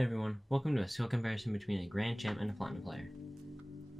Hey everyone, welcome to a skill comparison between a Grand Champ and a Platinum player.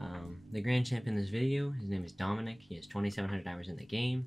Um, the Grand Champ in this video, his name is Dominik, he has 2700 hours in the game.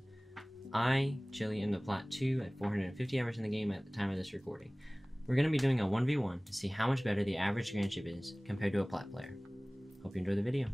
I, Chili, am the Plat 2 at 450 hours in the game at the time of this recording. We're going to be doing a 1v1 to see how much better the average Grand Champ is compared to a Plat player. Hope you enjoy the video.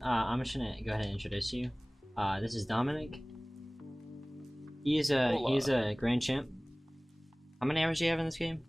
Uh, I'm just going to go ahead and introduce you. Uh, this is Dominik. He is a, he is a Grand Champ. How many hours do you have in this game?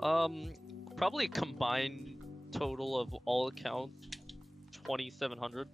Um, probably a combined total of all accounts, 2,700.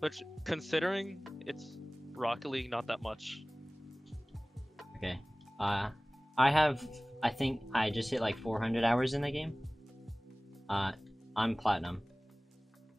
Which, considering it's Rocket League, not that much. Okay. Uh, I have, I think I just hit like 400 hours in the game. Uh, I'm Platinum.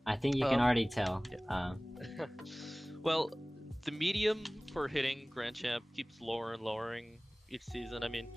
I think you can Um, already tell. yeah. Uh, well, the medium for hitting Grand Champ keeps lower and lowering each season. I mean,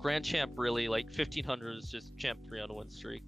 Grand Champ really, like, 1500 is just Champ 3 on a win streak.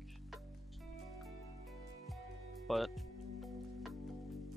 But,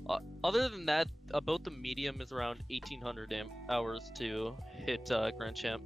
uh, other than that, about the medium is around 1800 am- hours to hit uh, Grand Champ.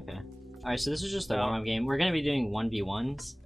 Okay. Alright, so this is just the Yeah. warm up game. We're gonna be doing 1v1s.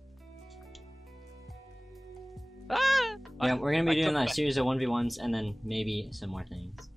Ah! Yeah, I- we're gonna be I doing that back- series of 1v1s and then maybe some more things.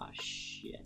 Oh shit.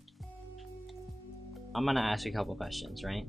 I'm gonna ask you a couple questions, right?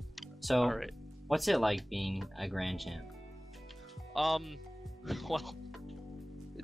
So, Alright. what's it like being a Grand Champ? Um, well, it,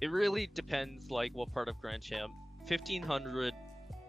it really depends, like, what part of Grand Champ. 1500,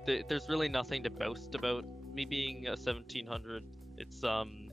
th- there's really nothing to boast about. Me being a 1700, it's, um,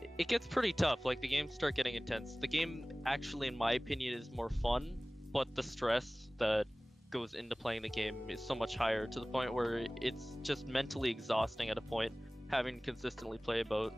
it- it gets pretty tough. Like, the games start getting intense. The game, actually, in my opinion, is more fun, but the stress that goes into playing the game is so much higher to the point where it's just mentally exhausting at a point, having consistently play about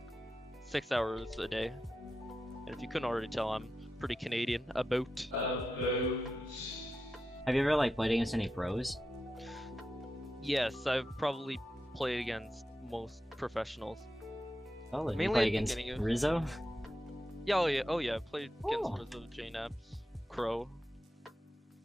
six hours a day. And if you couldn't already tell, I'm pretty Canadian. About. About. Have you ever like played against any pros? Yes, I've probably played against most professionals. Oh, you Mainly play at the against of- Rizzo? Yeah, oh yeah, oh yeah, I played against Oh. Rizzo, JKnaps, Crow.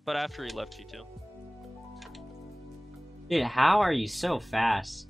But after he left G2. Dude, how are you so fast?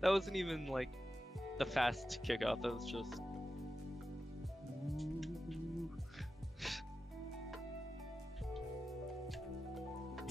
That wasn't even like the fast kickoff, that was just.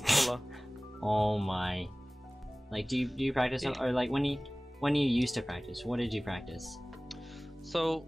Hola. Oh my. Like, do you do you practice Yeah. or like when you when you used to practice? What did you practice? So,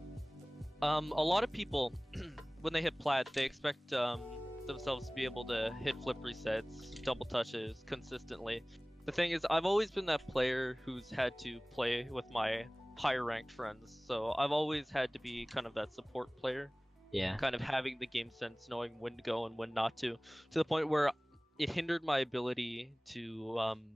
um, a lot of people, when they hit plat, they expect um, themselves to be able to hit flip resets, double touches consistently. The thing is, I've always been that player who's had to play with my higher ranked friends. So I've always had to be kind of that support player, Yeah. kind of having the game sense, knowing when to go and when not to, to the point where it hindered my ability to um,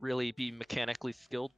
really be mechanically skilled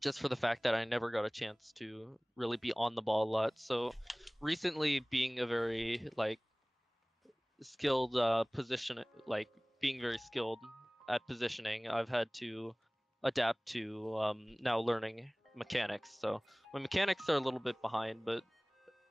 just for the fact that I never got a chance to really be on the ball a lot. So recently being a very like skilled uh, position like being very skilled at positioning, I've had to adapt to um, now learning mechanics. So my mechanics are a little bit behind, but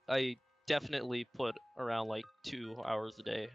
I definitely put around like two hours a day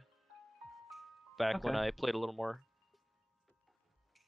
back when I played a little more.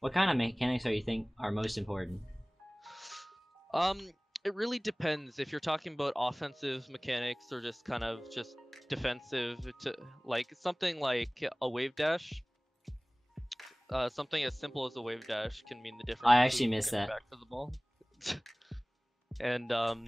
What kind of mechanics are you think are most important? Um, it really depends if you're talking about offensive mechanics or just kind of just defensive. To like something like a wave dash. Uh, something as simple as a wave dash can mean the difference. I actually missed that. Back to the ball. and um,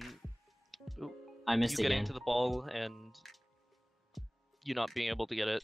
I missed you getting again. to the ball and you not being able to get it.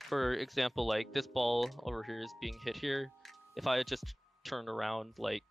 For example, like this ball over here is being hit here. If I just turned around, like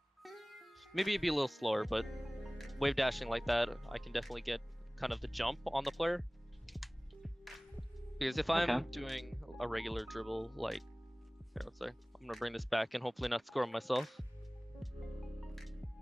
maybe it'd be a little slower, but wave dashing like that, I can definitely get kind of the jump on the player. Because if I'm Okay. doing a regular dribble, like here, let's say I'm gonna bring this back and hopefully not score myself.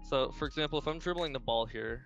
So, for example, if I'm dribbling the ball here,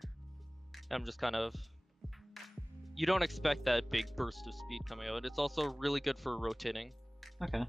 I'm just kind of. You don't expect that big burst of speed coming out. It's also really good for rotating. Okay.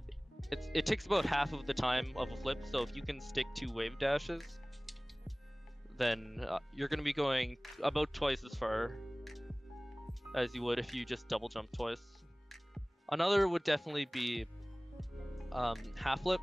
It's, it takes about half of the time of a flip, so if you can stick to wave dashes, then uh, you're going to be going about twice as far as you would if you just double jump twice. Another would definitely be um, half flip.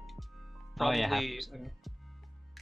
Oh yeah. Probably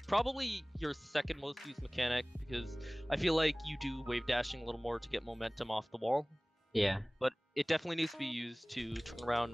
probably your second most used mechanic because I feel like you do wave dashing a little more to get momentum off the wall, Yeah. but it definitely needs to be used to turn around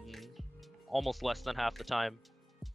almost less than half the time.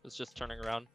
It's just turning around,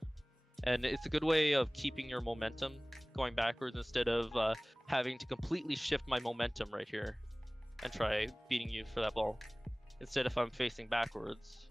and it's a good way of keeping your momentum going backwards instead of uh, having to completely shift my momentum right here and try beating you for that ball. Instead, if I'm facing backwards,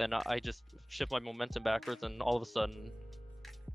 then I just shift my momentum backwards, and all of a sudden,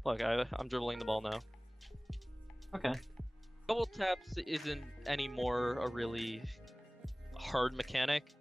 look, I, I'm dribbling the ball now. Okay. Double taps isn't anymore a really hard mechanic.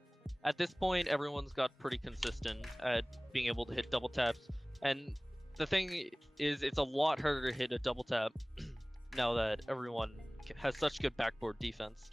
At this point, everyone's got pretty consistent at being able to hit double taps, and the thing is, it's a lot harder to hit a double tap now that everyone has such good backboard defense.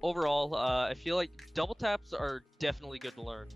Overall, uh, I feel like double taps are definitely good to learn.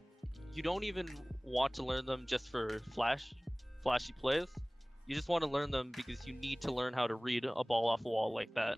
You don't even want to learn them just for flash, flashy plays. You just want to learn them because you need to learn how to read a ball off a wall like that.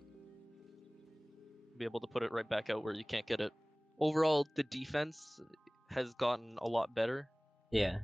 Be able to put it right back out where you can't get it. Overall, the defense has gotten a lot better. Yeah.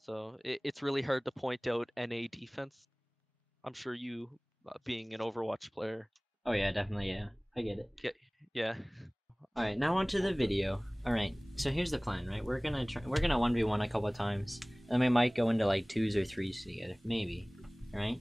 So it, it's really hard to point out NA defense. I'm sure you, uh, being an Overwatch player, Oh yeah, definitely. Yeah, I get it. yeah. All right, now on to the video. All right, so here's the plan, right? We're gonna try. We're gonna one v one a couple of times, and we might go into like twos or threes together, maybe. Right.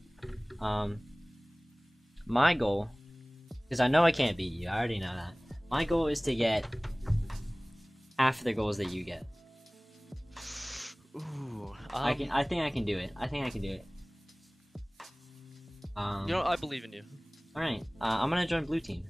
Um. My goal, because I know I can't beat you. I already know that. My goal is to get half the goals that you get. Ooh. I um, can. I think I can do it. I think I can do it. Um. You know, I believe in you. all right. Uh, I'm gonna join blue team.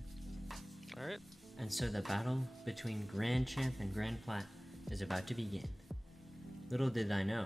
All right. And so the battle between Grand Champ and Grand Plat is about to begin. Little did I know,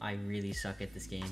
I really suck at this game.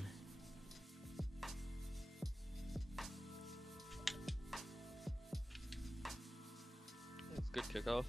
That's good kickoff.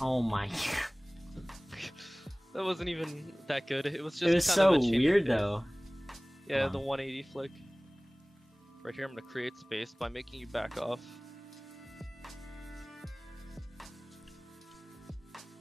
Oh my! god. That wasn't even that good. It was just. it was kind so of a weird though. Yeah, the 180 flick. Right here, I'm gonna create space by making you back off.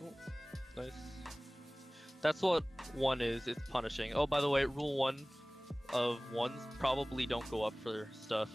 Oh, nice. That's what one is. It's punishing. Oh, by the way, rule one of ones probably don't go up for stuff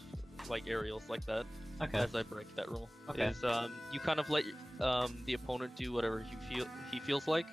like aerials like that. Okay. As I break that rule, Okay. is um, you kind of let um, the opponent do whatever he feel he feels like,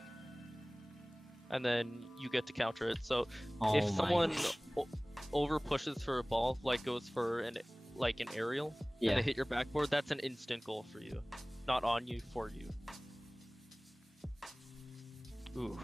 and then you get to counter it. So Oh if someone over pushes for a ball, like goes for an like an aerial, and yeah. they hit your backboard, that's an instant goal for you, not on you for you. Ooh.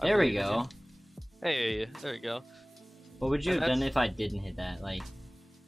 There we believe in you. go. Hey, there you go. What would you And have done if I didn't hit that? Like,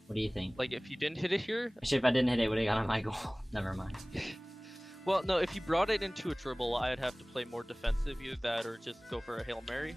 what do you think? Like if you didn't hit it here, Actually, if I didn't hit it, would have gotten my goal. Never mind. well, no, if you brought it into a dribble, I'd have to play more defensive, either that or just go for a hail mary.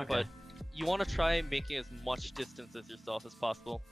Okay. But you want to try making as much distance as yourself as possible.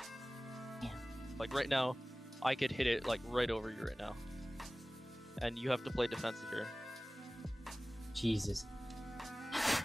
Yeah. Like right now, I could hit it like right over you right now, and you have to play defensive here. Jesus.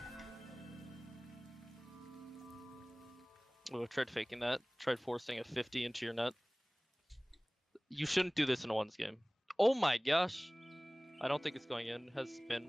Oh, tried faking that. Tried forcing a 50 into your net. You shouldn't do this in a ones game. Oh my gosh! I don't think it's going in. Has spin.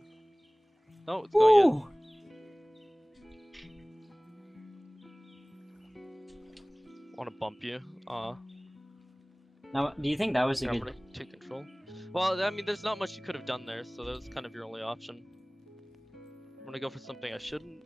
No, it's going in. Want to bump you? Uh, Now, do you think that was a good? take control. Well, I mean, there's not much you could have done there, so that was kind of your only option. I'm gonna go for something I shouldn't.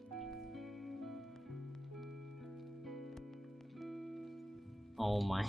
Oh my.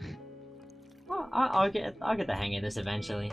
well, I, I'll get I'll get the hang of this eventually.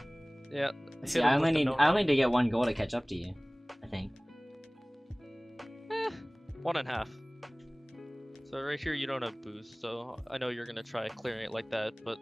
Yeah. See, I only need I only need to get one goal to catch up to you. I think. Eh, one and a half. So right here you don't have boost, so I know you're gonna try clearing it like that, but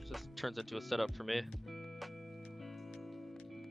it just turns into a setup for me.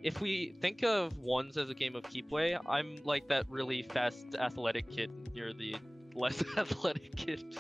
If we think of ones as a game of keep way, I'm like that really fast athletic kid. You're the less athletic kid.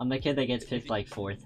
I'm the kid that gets picked like fourth.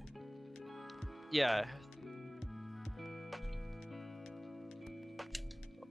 Yeah.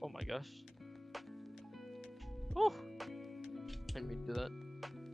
Oh my gosh. Oh! I didn't mean to do that.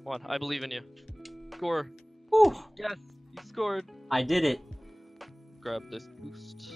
Come on, I believe in you. Score! Whew! Yes! You scored! I did it. Grab this boost.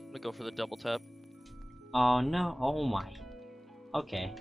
I'm gonna go for the double tap. Oh no! Oh my. Okay.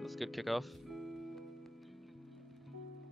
That's a good kickoff.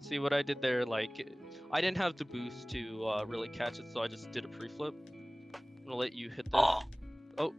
See what I did there? Like, I didn't have the boost to uh, really catch it, so I just did a pre-flip. I'm gonna let you hit this. Oh. Oh.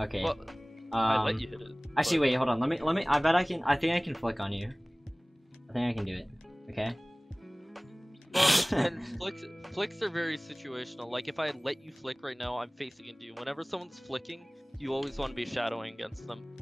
Okay. Well, um, I let you hit it. Actually, wait. Hold on. Let me. Let me. I bet I can. I think I can flick on you. I think I can do it. Okay. Well, and flicks, flicks are very situational. Like if I let you flick right now, I'm facing into you. Whenever someone's flicking, you always want to be shadowing against them.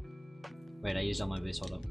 Wait. I used all my boost. Hold up.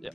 Yeah.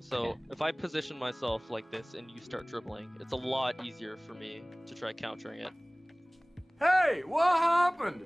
So Okay. if I position myself like this and you start dribbling, it's a lot easier for me to try countering it. Hey, what happened?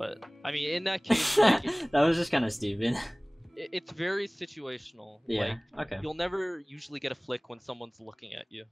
But I mean, in that case, like, that was just kind of stupid. it- it's very situational. yeah. Like okay. you'll never usually get a flick when someone's looking at you.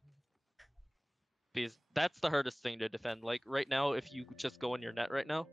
Because that's the hardest thing to defend. Like right now, if you just go in your net right now,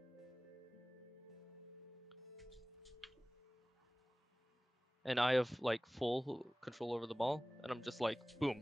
and I have like full control over the ball, and I'm just like, boom.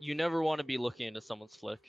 You never want to be looking into someone's flick.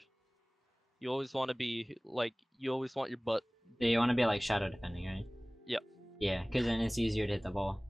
You always want to be like, you always want your butt. Do you want to be like shadow defending, right? Yep. Yeah, because then it's easier to hit the ball.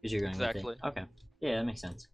Because you're going Exactly. with it. Okay. Yeah, that makes sense.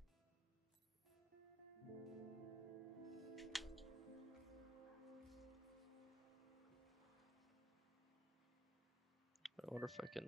I wonder if I can.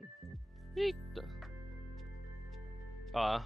Yeet. Uh,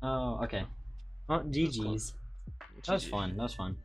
Oh, okay. Oh, GG's. That was fun. That was fun.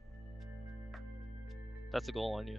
That's a goal on you.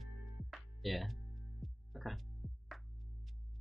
Yeah. Okay.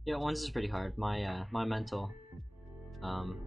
Yeah, ones is pretty hard. My uh my mental um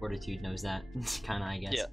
fortitude knows that. kinda I guess. Yeah.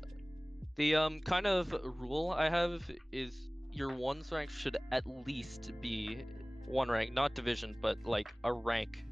The um kind of rule I have is your ones rank should at least be one rank, not division, but like a rank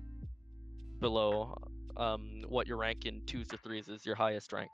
below um what your rank in twos or threes is your highest rank.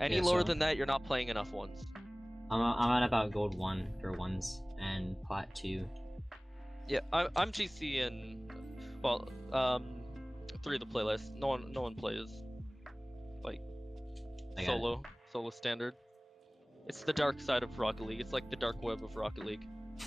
Any Yeah, lower so- than that, you're not playing enough ones. I'm I'm at about gold one for ones and plat two. Yeah, I, I'm GC and well, um, three of the playlists. No one, no one plays like got it. solo, solo standard. It's the dark side of Rocket League. It's like the dark web of Rocket League.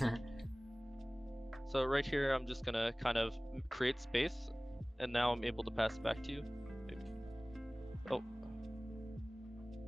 So right here, I'm just gonna kind of create space, and now I'm able to pass it back to you.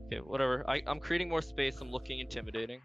Okay, whatever. I, I'm creating more space. I'm looking intimidating.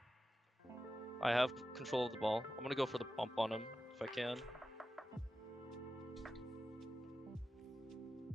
I have control of the ball. I'm gonna go for the bump on him if I can.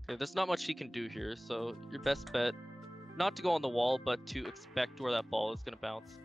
Okay, there's not much he can do here, so your best bet, not to go on the wall, but to expect where that ball is gonna bounce.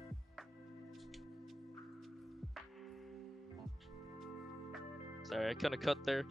Sorry, I kind of cut there.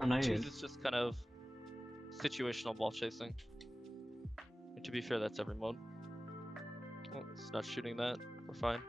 Oh, no, Cheese just kind of situational ball chasing. And to be fair, that's every mode. Oh, it's not shooting that. We're fine.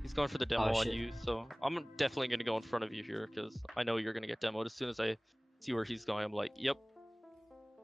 He's going for the demo on you, so I'm definitely going to go in front of you here because I know you're going to get demoed. As soon as I see where he's going, I'm like, yep.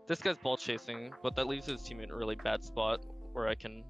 This guy's ball chasing, but that leaves his team in a really bad spot where I can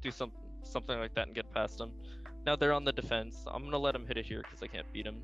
do some something like that and get past him. Now they're on the defense. I'm going to let him hit it here because I can't beat him.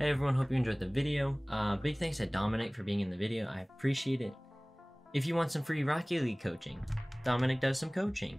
Hey everyone, hope you enjoyed the video. Uh, big thanks to Dominik for being in the video. I appreciate it. If you want some free Rocket League coaching, Dominik does some coaching.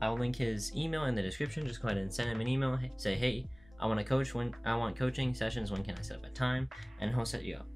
I will link his email in the description. Just go ahead and send him an email. Say, hey, I want to coach. When I want coaching sessions. When can I set up a time? And he'll set you up.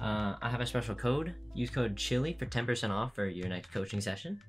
Uh, I have a special code. Use code Chili for 10% off for your next coaching session.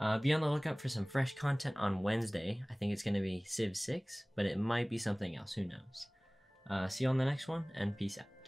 Uh, be on the lookout for some fresh content on Wednesday. I think it's going to be Civ 6, but it might be something else. Who knows? Uh, see you on the next one, and peace out.